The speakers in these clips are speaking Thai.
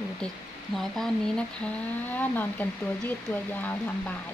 ดูเด็กน้อยบ้านนี้นะคะ นอนกันตัวยืดตัวยาวทำบ่าย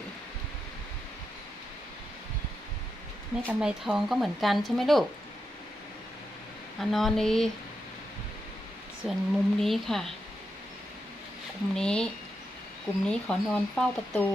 แม่กำไรทองก็เหมือนกันใช่ไหมลูกอานอนดีส่วนมุมนี้ค่ะ กลุ่มนี้ กลุ่มนี้ขอนอนเฝ้าประตู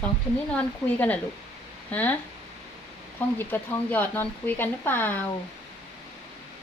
สองคนนี้นอนคุยกันเหรอลูก ฮะ ทองหยิบกับทองหยอดนอนคุยกันหรือเปล่า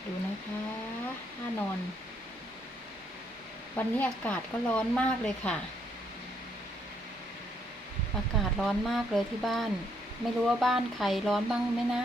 ดูนะคะท่านอน วันนี้อากาศก็ร้อนมากเลยค่ะ อากาศร้อนมากเลยที่บ้าน ไม่รู้ว่าบ้านใครร้อนบ้างไหมนะ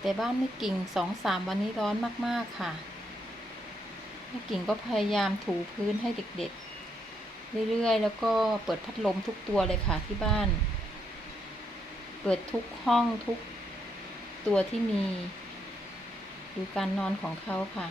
แต่บ้านไม่กิ่งสองสามวันนี้ร้อนมากๆค่ะแม่กิ่งก็พยายามถูพื้นให้เด็กๆ เรื่อยๆ แล้วก็เปิดพัดลมทุกตัวเลยค่ะที่บ้าน เปิดทุกห้องทุกตัวที่มี ดูการนอนของเขาค่ะ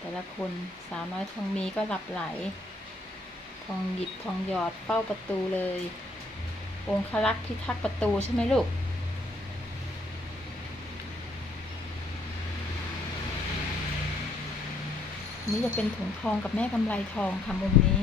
แต่ละคนสาวน้อยทองมีก็หลับไหล ทองหยิบทองหยอดเป้าประตูเลย องคลักษ์พิทักษ์ประตูใช่ไหมลูกอันนี้จะเป็นถุงทองกับแม่กำไรทองค่ะมุมนี้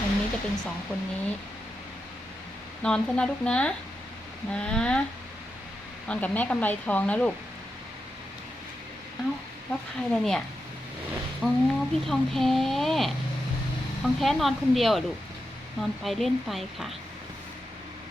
มุมนี้จะเป็นสองคนนี้ นอนเถอะนะลูกนะ นะ นอนกับแม่กำไรทองนะลูก เอ้าแล้วใครล่ะเนี่ย อ๋อ พี่ทองแท้ ทองแท้นอนคนเดียวอะลูก นอนไปเล่นไปค่ะ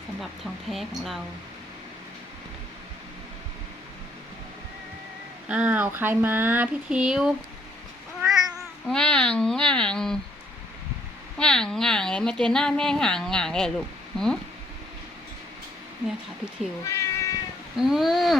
สำหรับทองแท้ของเรา อ้าว ใครมาพี่ทิวง่างง่างง่างง่างเลยมาเจอหน้าแม่ง่างง่างเลยลูกหืมเนี่ยค่ะพี่ทิว อืม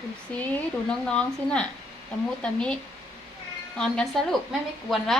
ดูสิดูน้องๆสิน่ะตะมุตะมิ นอนกันซะลูกแม่ไม่กวนละ